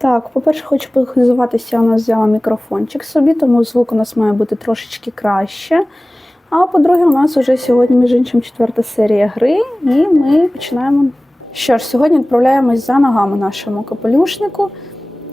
Так, по-перше, хочу похизуватися, я у нас взяла мікрофончик собі, тому звук у нас має бути трошечки краще. А по-друге, у нас вже сьогодні, між іншим, четверта серія гри, і ми починаємо. Що ж, сьогодні відправляємось за ногами нашому капелюшнику,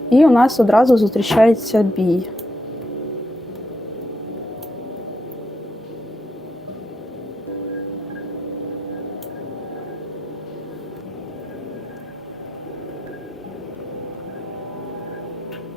і у нас одразу зустрічається бій.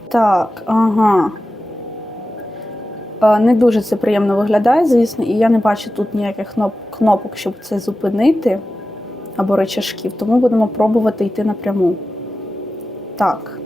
Так, ага. Е, Не дуже це приємно виглядає, звісно, і я не бачу тут ніяких кнопок, щоб це зупинити або рычажків, тому будемо пробувати йти напряму. Так.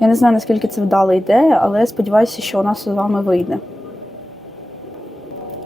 Я не знаю, наскільки це вдала ідея, але я сподіваюся, що у нас з вами вийде.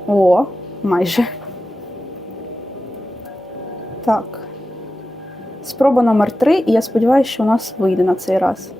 О, майже. Так. Спроба номер три, і я сподіваюся, що у нас вийде на цей раз.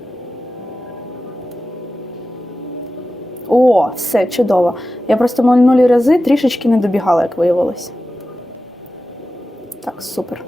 О, все, чудово. Я просто минулі рази трішечки не добігала, як виявилось. Так, супер.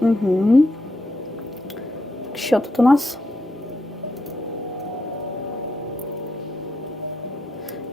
Угу. Що тут у нас?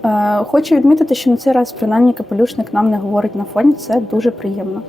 Е, хочу відмітити, що на цей раз принаймні капелюшник нам не говорить на фоні. Це дуже приємно.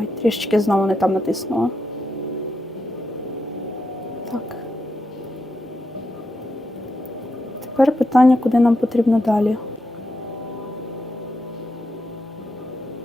Ой, трішечки знову не там натиснула. Так. Тепер питання, куди нам потрібно далі.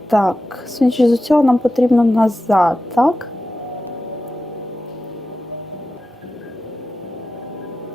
Так, судячи з цього, нам потрібно назад, так?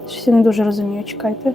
Щось я не дуже розумію, чекайте.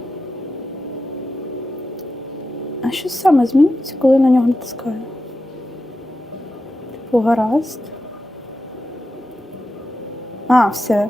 А що саме зміниться, коли на нього натискаю? Типу, гаразд. А, все.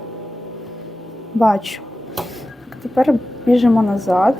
Бачу. Так, тепер біжимо назад.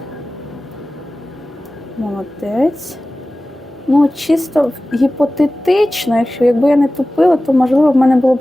Молодець. Ну, чисто гіпотетично, якщо якби я не тупила, то можливо в мене було б,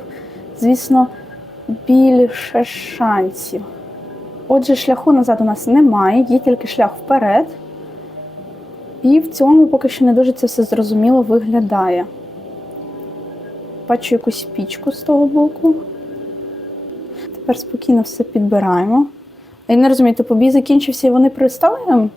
звісно, більше шансів. Отже, шляху назад у нас немає, є тільки шлях вперед. І в цьому поки що не дуже це все зрозуміло виглядає. Бачу якусь пічку з того боку. Тепер спокійно все підбираємо. Я не розумію, типу бій закінчився і вони перестали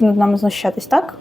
над нами знущатись, так?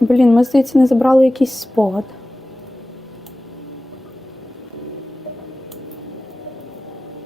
Блін, ми, здається, не забрали якийсь спогад.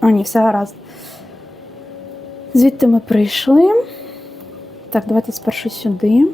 А, ні, все гаразд. Звідти ми прийшли. Так, давайте спершу сюди.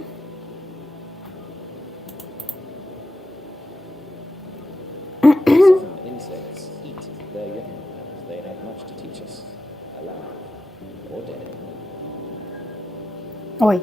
Ой.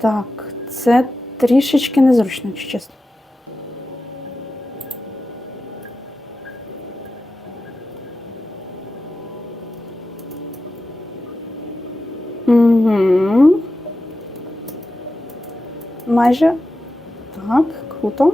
Так, це трішечки незручно, якщо чесно. Угу. Майже. Так, круто.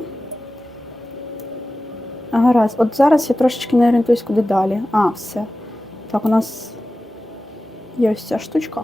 Гаразд. От зараз я трошечки не орієнтуюсь, куди далі. А, все. Так, у нас є ось ця штучка.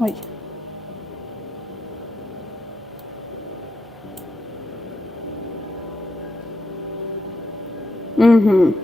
Ой. Угу.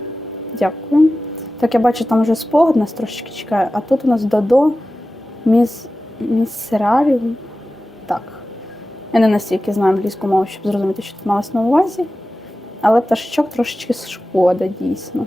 Дякую. Так, я бачу, там вже спогад нас трошечки чекає, а тут у нас Додо міс... міссераріум. Так. Я не настільки знаю англійську мову, щоб зрозуміти, що тут малось на увазі. Але пташечок трошечки шкода, дійсно.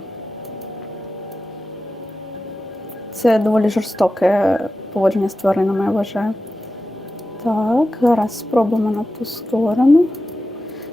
Це доволі жорстоке поводження з тваринами, я вважаю. Так, гаразд, спробуємо на ту сторону.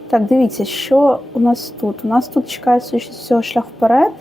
Так, дивіться, що у нас тут? У нас тут чекає цього шлях вперед,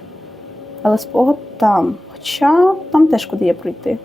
але спогад там. Хоча там теж куди є пройти.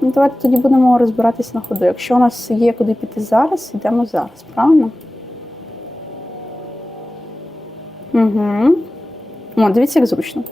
Ну, давайте тоді будемо розбиратись на ходу. Якщо у нас є куди піти зараз, йдемо зараз, правильно? Угу. О, дивіться, як зручно.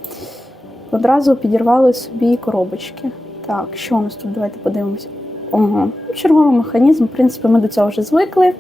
Одразу підірвали собі коробочки. Так, що у нас тут? Давайте подивимося. Ого. Черговий механізм. В принципі, ми до цього вже звикли.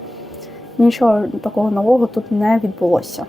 Нічого такого нового тут не відбулося.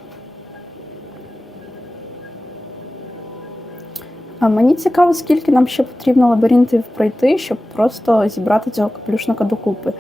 А мені цікаво, скільки нам ще потрібно лабіринтів пройти, щоб просто зібрати цього капелюшника докупи.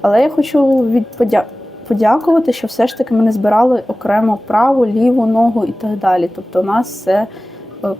Але я хочу від подя... подякувати, що все ж таки ми не збирали окремо праву, ліву ногу і так далі. Тобто у нас все е,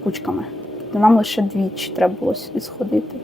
кучками. Тобто нам лише двічі треба було сходити.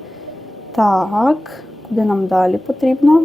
Так, куди нам далі потрібно?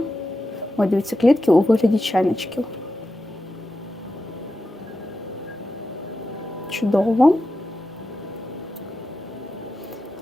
Ой, дивіться, клітки у вигляді чайничків. Чудово.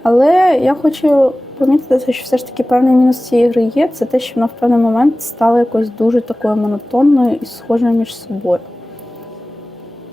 Але я хочу помітити, що все ж таки певний мінус цієї гри є. Це те, що вона в певний момент стала якось дуже такою монотонною і схожою між собою.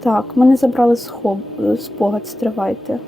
Так, ми не забрали схоб... спогад, стривайте.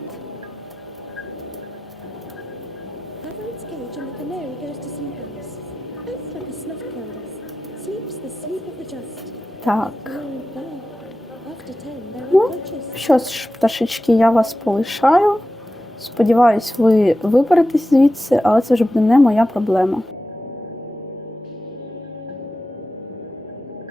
Так. Ну. Що ж, пташечки, я вас полишаю. Сподіваюсь, ви виберетесь звідси, але це вже буде не моя проблема.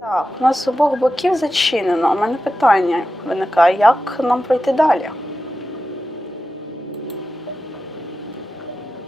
Так, у нас з обох боків зачинено. У мене питання виникає, як нам пройти далі?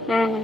Угу.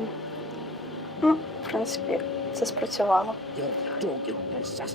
Ну, в принципі, це спрацювало.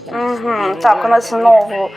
Угу. Так, у нас знову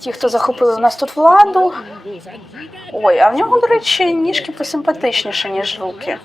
ті, хто захопили у нас тут владу. Ой, а в нього, до речі, ніжки посимпатичніше, ніж руки.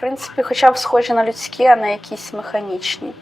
В принципі, хоча б схожі на людські, а не якісь механічні.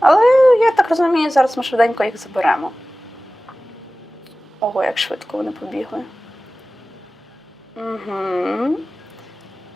Але я так розумію, зараз ми швиденько їх заберемо. Ого, як швидко вони побігли. Угу.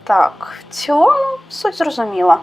Так, в цілому суть зрозуміла.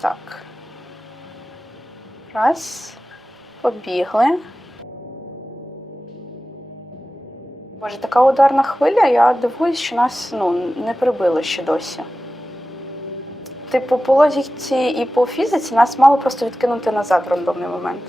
Так. Раз. Побігли. Боже, така ударна хвиля, я дивуюсь, що нас ну, не прибило ще досі. Типу, по логіці і по фізиці нас мало просто відкинути назад в рандомний момент.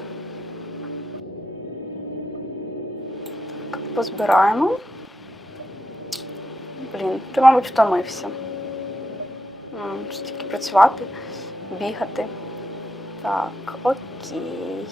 Так, позбираємо. Блін, ти, мабуть, втомився. М, Стільки працювати, бігати. Так, окей.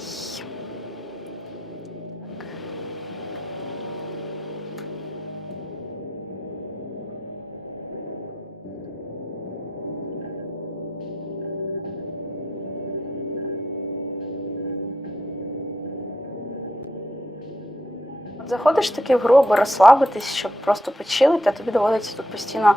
Заходиш таки в гру, аби розслабитись, щоб просто почилити, а тобі доводиться тут постійно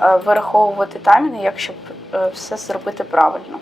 е, вираховувати таймінги, як щоб е, все зробити правильно.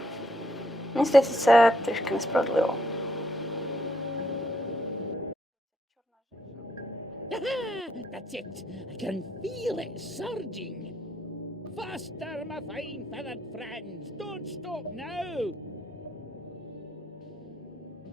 Мені здається, це трішки несправедливо. That's it. I can feel it surging. Faster, my fine feathered friends. Don't stop now.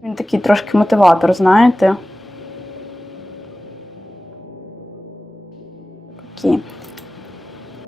Він такий трошки мотиватор, знаєте. Окей.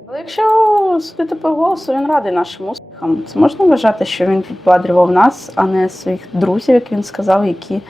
Але якщо судити по голосу, він радий нашим успіхам. Це можна вважати, що він підбадрював нас, а не своїх друзів, як він сказав, які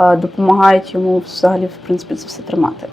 е, допомагають йому взагалі, в принципі, це все тримати.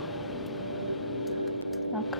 Так.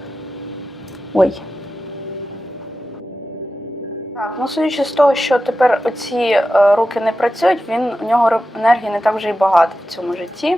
Ой. Так, ну судячи з того, що тепер оці е, руки не працюють, він у нього енергії не так вже і багато в цьому житті.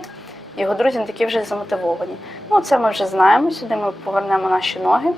Його друзі не такі вже замотивовані. Ну, це ми вже знаємо. Сюди ми повернемо наші ноги.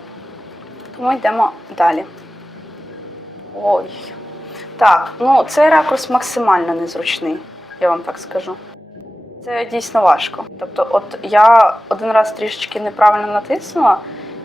Тому йдемо далі. Ой. Так, ну цей ракурс максимально незручний, я вам так скажу. Це дійсно важко. Тобто, от я один раз трішечки неправильно натиснула,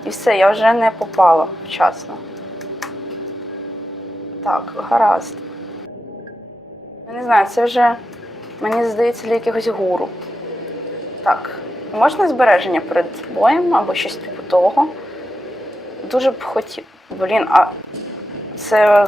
і все, я вже не попала вчасно. Так, гаразд. Я не знаю, це вже, мені здається, для якихось гуру. Так, можна збереження перед боєм або щось типу того. Дуже б хотів. Блін, а це.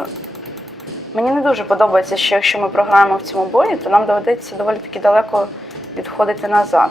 Мені не дуже подобається, що якщо ми програємо в цьому бої, то нам доведеться доволі таки далеко відходити назад.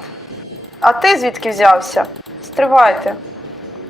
А ти звідки взявся? Стривайте.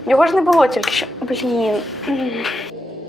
Його ж не було тільки що. Блін.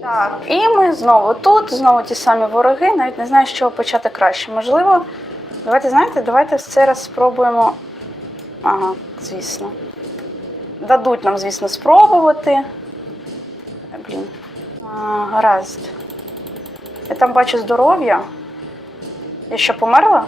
Так, і ми знову тут, знову ті самі вороги, навіть не знаю, з чого почати краще. Можливо, давайте знаєте, давайте в цей раз спробуємо. Ага, звісно. Дадуть нам, звісно, спробувати. Блін. А, гаразд. Я там бачу здоров'я. Я що померла?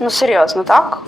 Ну, серйозно, так?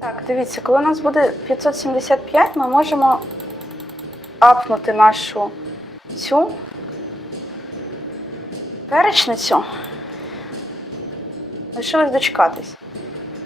Так, дивіться, коли у нас буде 575, ми можемо апнути нашу цю перечницю. Лишилось дочекатись.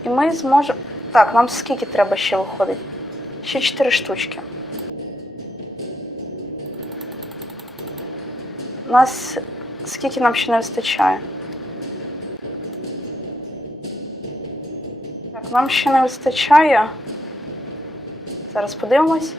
І ми зможемо. Так, нам скільки треба ще виходить? Ще 4 штучки. У нас скільки нам ще не вистачає? Так, нам ще не вистачає. Зараз подивимось.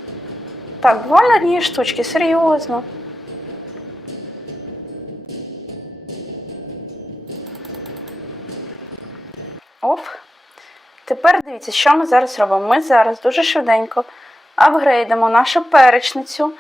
Так, буквально однієї штучки, серйозно. Тепер дивіться, що ми зараз робимо. Ми зараз дуже швиденько апгрейдимо нашу перечницю.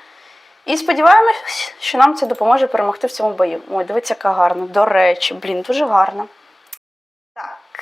І сподіваємось, що нам це допоможе перемогти в цьому бою. Ой, дивіться, яка гарна. До речі, блін, дуже гарна. Так.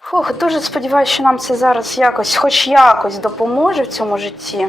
Фух, дуже сподіваюся, що нам це зараз якось, хоч якось допоможе в цьому житті.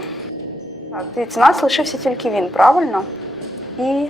Так, дивіться, нас лишився тільки він, правильно? І.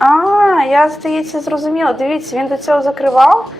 А, я, здається, зрозуміла. Дивіться, він до цього закривав.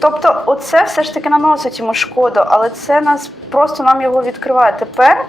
Тобто, оце все ж таки наносить йому шкоду, але це нас просто нам його відкриває. Тепер.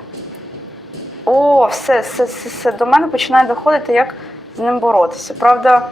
О, все, все, все, все. До мене починає доходити, як з ним боротися. Правда,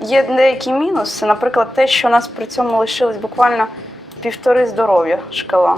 є деякі мінуси, наприклад, те, що у нас при цьому лишилось буквально півтори здоров'я шкала.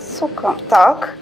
Сука, так.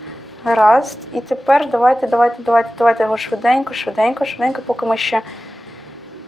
Гаразд. І тепер давайте, давайте, давайте, давайте його швиденько, швиденько, швиденько, поки ми ще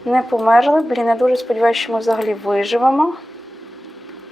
не померли. Блін, я дуже сподіваюся, що ми взагалі виживемо.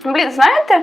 Блін, знаєте,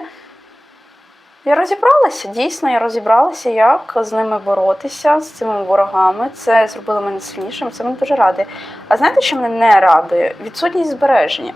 я розібралася, дійсно, я розібралася, як з ними боротися, з цими ворогами. Це зробило мене сильнішим, це мене дуже радує. А знаєте, що мене не радує? Відсутність збереження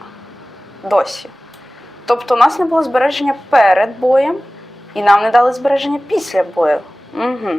досі. Тобто, у нас не було збереження перед боєм, і нам не дали збереження після бою. Угу.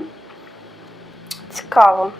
Цікаво.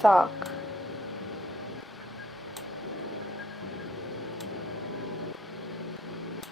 Так.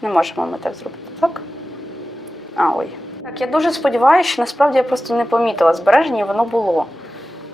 Не можемо ми так зробити, так? А, ой. Так, я дуже сподіваюся, що насправді я просто не помітила збереження, і воно було.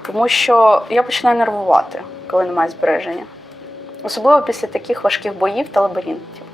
Тому що я починаю нервувати, коли немає збереження. Особливо після таких важких боїв та лабіринтів.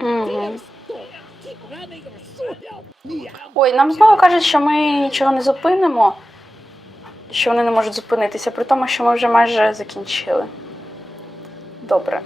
Don't Ой, нам знову кажуть, що ми нічого не зупинимо, що вони не можуть зупинитися, при тому, що ми вже майже закінчили. Добре.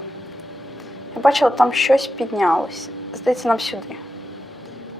Я бачила, там щось піднялося. Здається, нам сюди.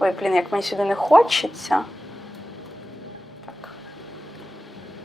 Ой, блін, як мені сюди не хочеться. Так.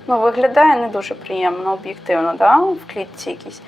Ну, виглядає не дуже приємно, об'єктивно, да? В клітці якійсь.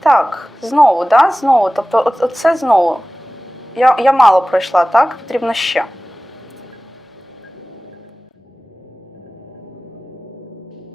Так, знову, да? Знову. Тобто, оце знову. Я, я мало пройшла, так? Потрібно ще.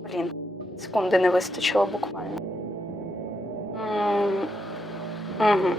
Блін, секунди не вистачило буквально. Угу.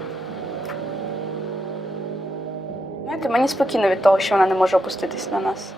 Знаєте, мені спокійно від того, що вона не може опуститись на нас.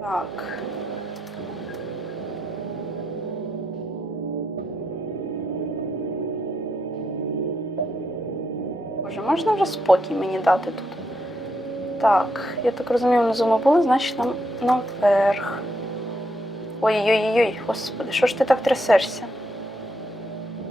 Так. Боже, можна вже спокій мені дати тут? Так, я так розумію, внизу ми були, значить нам наверх. Ой-ой-ой, господи, що ж ти так трясешся?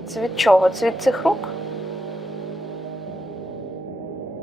Це від чого? Це від цих рук?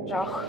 Жах.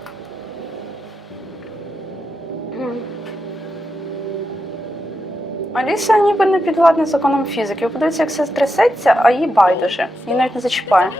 Аліса ніби не підвладна законом фізики. Подивіться, як все трясеться, а їй байдуже. Її навіть не зачіпає.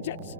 Egypts!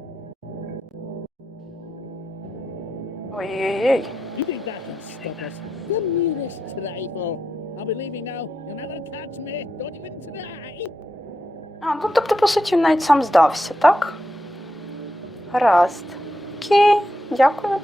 Ой-ой-ой. You think that can stop us? The merest trifle. I'll be leaving now. You'll never catch me. Don't even try. А, ну тобто, по суті, він навіть сам здався, так? Гаразд. Окей, дякую.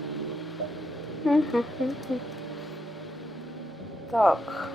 Так.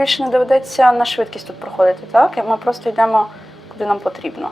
Більше не доведеться на швидкість тут проходити, так? Ми просто йдемо куди нам потрібно.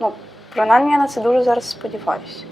Ну, принаймні я на це дуже зараз сподіваюся.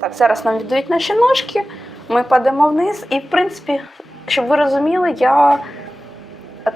Так, зараз нам віддають наші ножки, ми падемо вниз, і, в принципі, щоб ви розуміли, я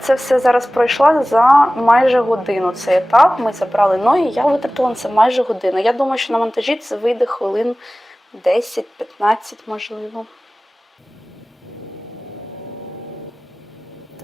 це все зараз пройшла за майже годину. Цей етап. Ми забрали ноги, я витратила на це майже годину. Я думаю, що на монтажі це вийде хвилин 10-15, можливо.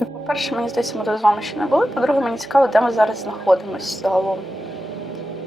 Так, по-перше, мені здається, ми тут з вами ще не були. По-друге, мені цікаво, де ми зараз знаходимося загалом.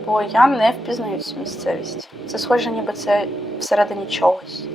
Бо я не впізнаю цю місцевість. Це схоже, ніби це всередині чогось.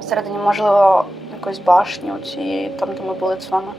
Всередині, можливо, якоїсь башні, оцієї, там, де ми були з вами.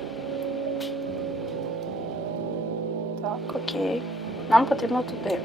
Так, окей. Нам потрібно туди.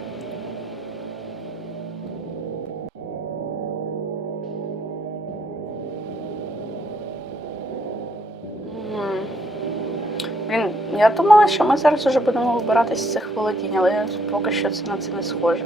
Блін, я думала, що ми зараз вже будемо вибиратися з цих володінь, але поки що це на це не схоже.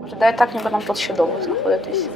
Виглядає так, ніби нам тут ще довго знаходитись.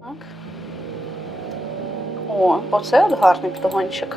Так. О, оце от гарний підгончик.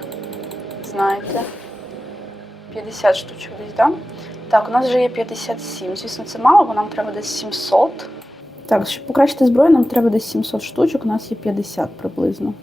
Знаєте. 50 штучок десь, так? Так, у нас вже є 57. Звісно, це мало, бо нам треба десь 700. Так, щоб покращити зброю, нам треба десь 700 штучок, у нас є 50 приблизно.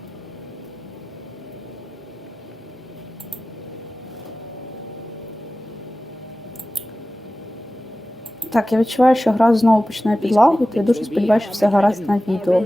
Так, я відчуваю, що гра знову починає підлагувати. Я дуже сподіваюся, що все гаразд на відео.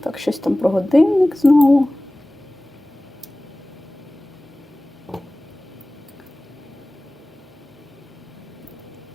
Так, щось там про годинник знову.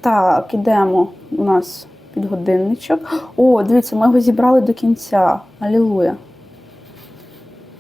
Так, ідемо у нас під годинничок. О, дивіться, ми його зібрали до кінця. Алілуя.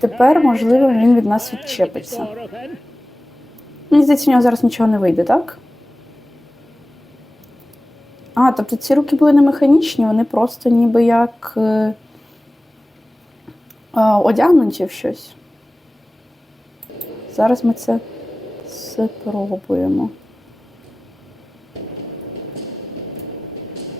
Тепер, можливо, він від нас відчепиться. Мені здається, в нього зараз нічого не вийде, так? А, тобто ці руки були не механічні, вони просто ніби як е, а, одягнуті в щось. Зараз ми це спробуємо.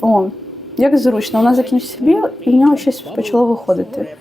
О, як зручно. У нас закінчився біл, і в нього щось почало виходити.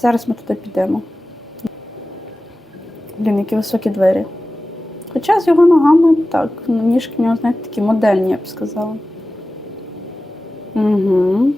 Зараз ми туди підемо. Блін, які високі двері. Хоча з його ногами так, ну, ніжки в нього, знаєте, такі модельні, я б сказала. Угу.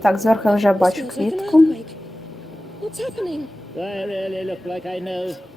Так, зверху я вже бачу квітку.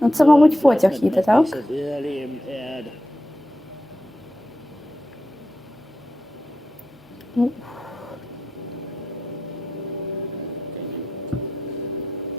Ну, це, мабуть, потяг їде, так?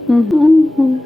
Угу.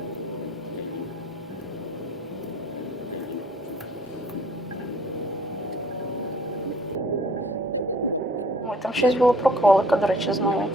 Там щось було про кролика, до речі, знову.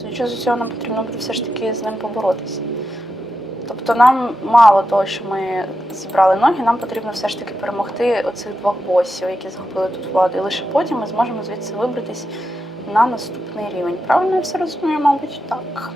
Судячи з усього, нам потрібно буде все ж таки з ним поборотися. Тобто нам мало того, що ми зібрали ноги, нам потрібно все ж таки перемогти оцих двох босів, які захопили тут владу. І лише потім ми зможемо звідси вибратись на наступний рівень. Правильно я все розумію, мабуть, так.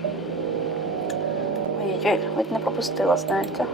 Ой-ой, ледь не пропустила, знаєте.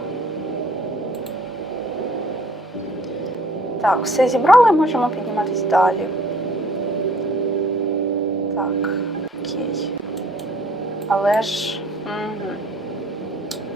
Так, все зібрали, можемо підніматись далі. Так, окей. Але ж. Угу.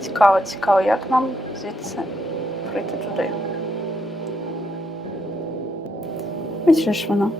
Цікаво, цікаво, як нам звідси прийти туди. Же ж вона.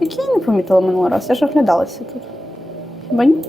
Які я не помітила минулий раз, я ж оглядалася тут. Хіба ні?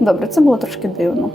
Добре, це було трошки дивно.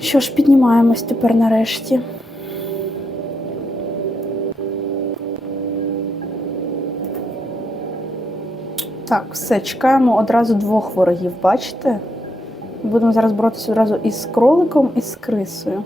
Що ж, піднімаємось тепер нарешті. Так, все, чекаємо одразу двох ворогів, бачите? Будемо зараз боротися одразу із кроликом і з крисою.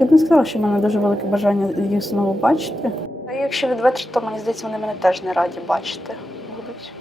Я б не сказала, що в мене дуже велике бажання їх знову бачити. А якщо відверто, то мені здається, вони мене теж не раді бачити будуть.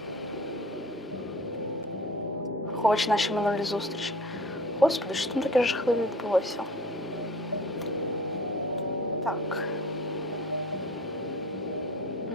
Враховуючи наші минулі зустрічі. Господи, що там таке жахливе відбулося? Так.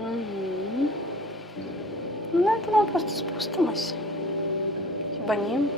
Угу. Ну, я думаю, просто спустимось. Хіба ні?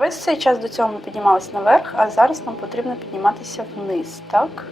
Весь цей час до цього ми піднімалися наверх, а зараз нам потрібно підніматися вниз, так?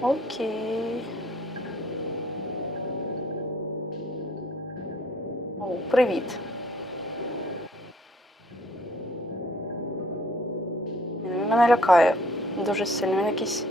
Окей. О, привіт. Мене лякає дуже сильно. Він якийсь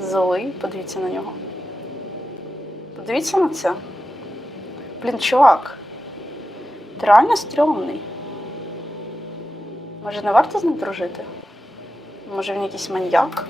злий. Подивіться на нього. Подивіться на це. Блін, чувак. Ти реально стрьомний. Може, не варто з ним дружити? Може він якийсь маньяк?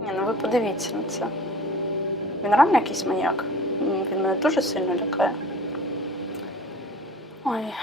Ні, ну ви подивіться на це. Він реально якийсь маньяк. Він мене дуже сильно лякає. Ой.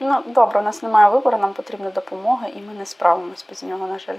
Ну, добре, у нас немає вибору, нам потрібна допомога, і ми не справимось без нього, на жаль.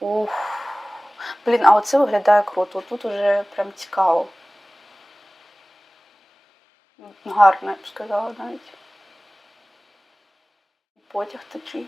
Ух. Блін, а оце виглядає круто. Тут уже прям цікаво. Гарно, я б сказала навіть. Потяг такий.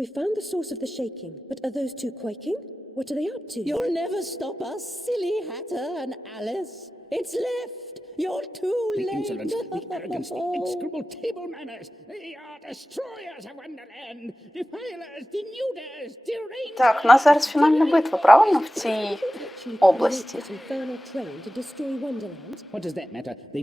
We found the source of the shaking, but are those two quaking? What are they up to? You'll never stop us, silly Hatter and Alice. It's left. You're too The late. insolence, the arrogance, the execrable table manners. They are destroyers of Wonderland, defilers, denuders, deranged. Так, у нас зараз фінальна битва, правильно? В цій Actually області. create that infernal train to destroy Wonderland? What does that matter? They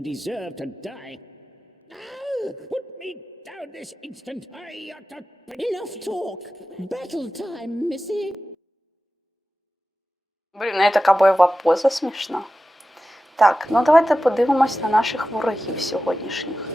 deserve to die. Ah, down this instant. I ought to. Enough talk. Battle time, missy. Блін, у неї така бойова поза смішна. Так, ну давайте подивимось на наших ворогів сьогоднішніх.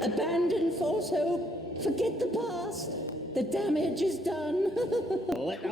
Abandon false hope. Forget the past. The damage is done.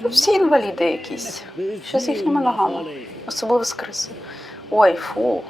Тут всі інваліди якісь. Що з їхніми ногами? Особливо з криси. Ой, фу.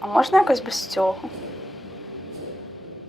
А можна якось без цього?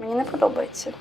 Мені не подобається.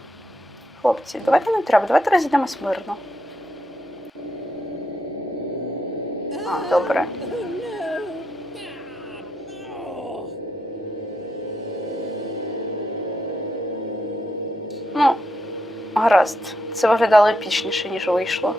Хлопці, давайте не треба, давайте розійдемось мирно. А, добре. Ну, гаразд. Це виглядало епічніше, ніж вийшло.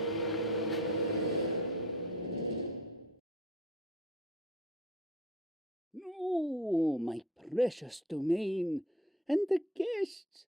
No, my precious domain. And the guests.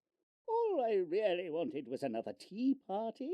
All I really wanted was another tea party.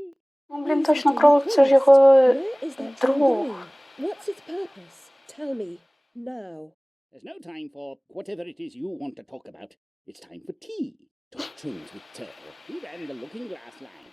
Ну, блін, точно кролик, це ж його Where is that train друг. going? What's its purpose? Tell me now. There's no time for whatever it is you want to talk about. It's time for tea. Talk trains with Turtle. He ran the looking glass line.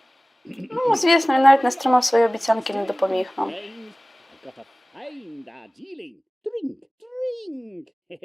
Ну, звісно, він навіть не стримав свої обіцянки, не допоміг нам. Friends, I've got a fine Darjeeling. Drink, drink.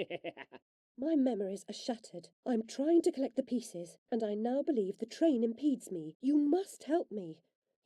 My memories are shattered. I'm trying to collect the pieces, and I now believe the train impedes me. You must help me.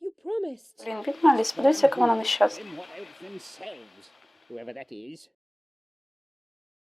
You promised. Блін, бідна Аліс, подивися, яка вона нещасна. Them what else themselves, whoever that is.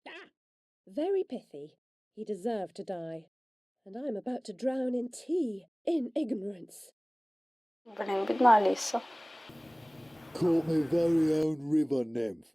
Ah, Very pithy. He deserved to die. And I'm about to drown in tea, in ignorance. Блін, бідна Аліса. Caught my very own river nymph.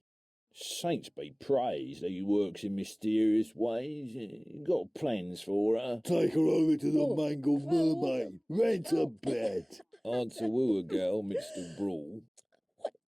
Saints be praised that he works in mysterious ways. You got plans for her. Take her over to the Oh, mangled mermaid. Rent a oh. bed. Hard to woo a girl, Mr. Brawl.